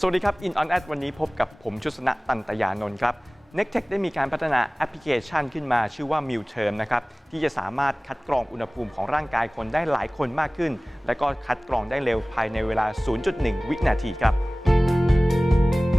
สวัสดีครับ In On Ad วันนี้พบกับผมชุสนะตันตยานนท์ครับ n e c t e c h ได้มีการพัฒนาแอปพลิเคชันขึ้นมาชื่อว่า m u t e r m นะครับที่จะสามารถคัดกรองอุณหภูมิของร่างกายคนได้หลายคนมากขึ้น และก็คัดกรองได้เร็วภายในเวลา 0.1 วินาทีครับ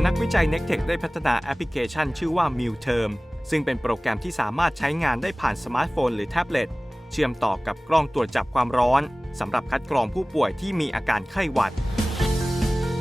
นักวิจัย n e c t e c h ได้พัฒนาแอปพลิเคชันชื่อว่า m u t e r m ซึ่งเป็นโปรแกรมที่สามารถใช้งานได้ผ่านสมาร์ทโฟนหรือแท็บเล็ตเชื่อมต่อกับกล้องตรวจจับความร้อนสำหรับคัดกรองผู้ป่วยที่มีอาการไข้หวัด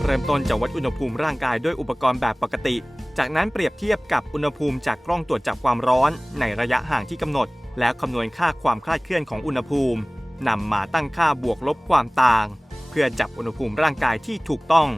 เริ่มต้นจากวัดอุณหภูมิร่างกายด้วยอุปกรณ์แบบปกติ จากนั้นเปรียบเทียบกับอุณหภูมิจากกล้องตรวจจับความร้อน ในระยะห่างที่กำหนด แล้วคำนวณค่าความคลาดเคลื่อนของอุณหภูมินำมาตั้งค่าบวกลบความต่าง เพื่อจับอุณหภูมิร่างกายที่ถูกต้อง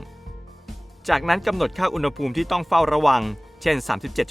จากนั้นกำหนดค่าอุณหภูมิที่ต้องเฝ้าระวัง เช่น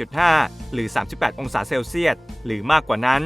37.5 หรือ 38 องศาเซลเซียส หรือมากกว่านั้น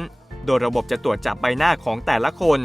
โดยระบบจะตรวจจับใบหน้าของแต่ละคน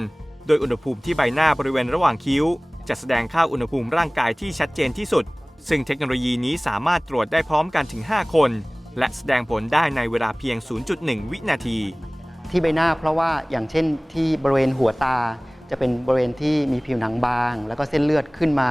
โดยอุณหภูมิที่ใบหน้าบริเวณระหว่างคิ้ว จะแสดงค่าอุณหภูมิร่างกายที่ชัดเจนที่สุด ซึ่งเทคโนโลยีนี้สามารถตรวจได้พร้อมกันถึง 5 คน และแสดงผลได้ในเวลาเพียง 0.1 วินาที ที่ใบหน้าเพราะว่าอย่างเช่นที่บริเวณหัวตา จะเป็นบริเวณที่มีผิวหนังบาง แล้วก็เส้นเลือดขึ้นมา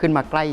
ขึ้นมาใกล้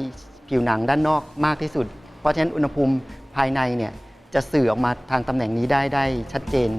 ผิวหนังด้านนอกมากที่สุด เพราะฉะนั้นอุณหภูมิภายในเนี่ยจะสื่อออกมาทางตำแหน่งนี้ได้ได้ชัดเจน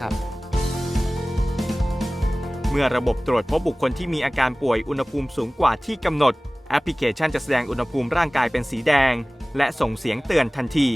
ครับ เมื่อระบบตรวจพบบุคคลที่มีอาการป่วยอุณหภูมิสูงกว่าที่กำหนด แอปพลิเคชันจะแสดงอุณหภูมิร่างกายเป็นสีแดง และส่งเสียงเตือนทันที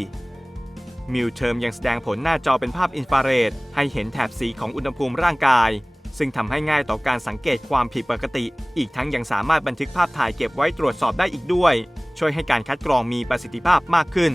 มิวเทอมยังแสดงผลหน้าจอเป็นภาพอินฟราเรดให้เห็นแถบสีของอุณหภูมิร่างกาย ซึ่งทำให้ง่ายต่อการสังเกตความผิดปกติ อีกทั้งยังสามารถบันทึกภาพถ่ายเก็บไว้ตรวจสอบได้อีกด้วย ช่วยให้การคัดกรองมีประสิทธิภาพมากขึ้น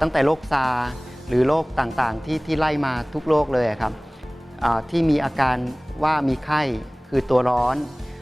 ตั้งแต่โรคซาร์หรือโรคต่างๆ ที่ที่ไล่มาทุกโรคเลยครับ ที่มีอาการว่ามีไข้คือตัวร้อน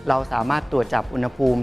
เราสามารถตรวจจับอุณหภูมิ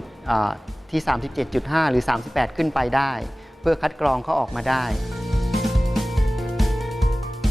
ที่ 37.5 หรือ 38 ขึ้นไปได้ เพื่อคัดกรองเขาออกมาได้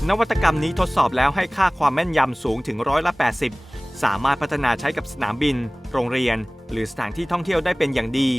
นวัตกรรมนี้ทดสอบแล้วให้ค่าความแม่นยำสูงถึงร้อยละ 80 สามารถพัฒนาใช้กับสนามบิน โรงเรียน หรือสถานที่ท่องเที่ยวได้เป็นอย่างดี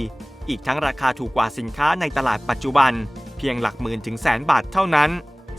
อีกทั้งราคาถูกกว่าสินค้าในตลาดปัจจุบัน เพียงหลักหมื่นถึงแสนบาทเท่านั้น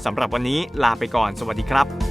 สำหรับวันนี้ลาไปก่อน สวัสดีครับ